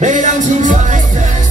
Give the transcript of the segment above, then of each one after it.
每当青春，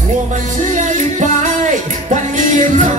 我们只要一百，但一眼看，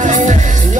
落魄不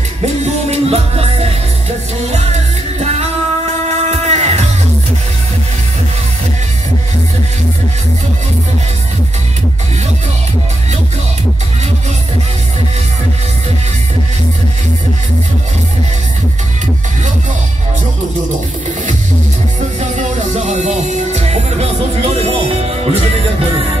后面的朋友手举高点哦。我就跟你讲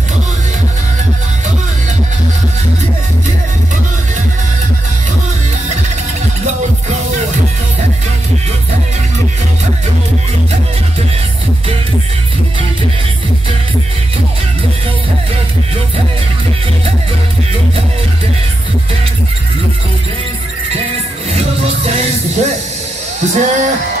James the Cat was.